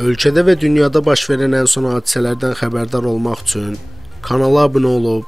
Ölkədə və dünyada baş verən ən son hadisələrdən xəbərdar olmaq üçün kanala abunə olub,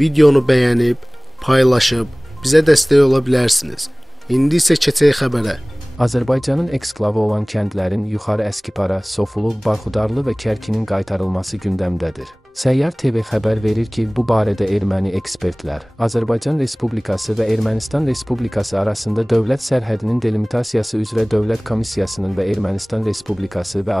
videonu bəyənib, paylaşıb bizə dəstək ola bilərsiniz. İndi isə keçək xəbərə. Azərbaycanın eksklavı olan kəndlərin Yuxarı Əskipara, Sofulu, Barxudarlı və Kərkinin qaytarılması gündəmdədir. Səyyar TV xəbər verir ki, bu barədə erməni ekspertlər Azərbaycan Respublikası və Ermənistan Respublikası arasında dövlət sərhədinin delimitasiyası üzrə Dövlət Komissiyasının və Ermənistan Respublikası və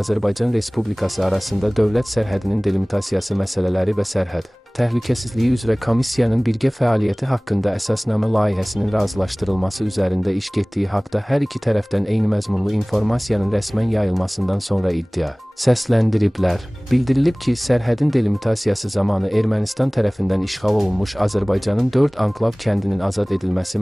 Azərbaycan Respublikası arasında dövlət sərhədinin delimitasiyası məsələləri və sərhəd təhlükəsizliyi üzrə komissiyanın birgə fəaliyyəti haqqında əsasnamə layihəsinin razılaşdırılması üzərində iş getdiyi haqqda hər iki tərəfdən eyni məzmunlu informasiyanın rəsmən yayılmasından sonra iddia səsləndiriblər. Bildirilib ki, sərhədin delimitasiyası zamanı Ermənistan tərəfindən işğal olunmuş Azərbaycanın 4 anklav kəndinin azad edilməsi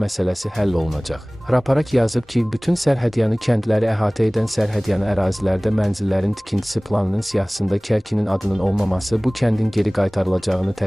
məsələsi həll olunacaq. Raparak yazıb ki, bütün sərhədyanı kəndləri əhatə edən sərhədyanı ərazilərdə mənzillərin tikintisi planının siyahısında Kərkinin adının olmaması bu kəndin geri qaytarılacağını təsdiqləyir.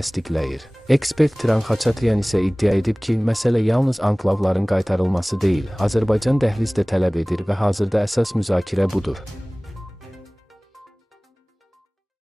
Ekspert Tiran Xaçatryan isə iddia edib ki, məsələ yalnız anklavların qaytarılması deyil, Azərbaycan dəhliz də tələb edir və hazırda əsas müzakirə budur.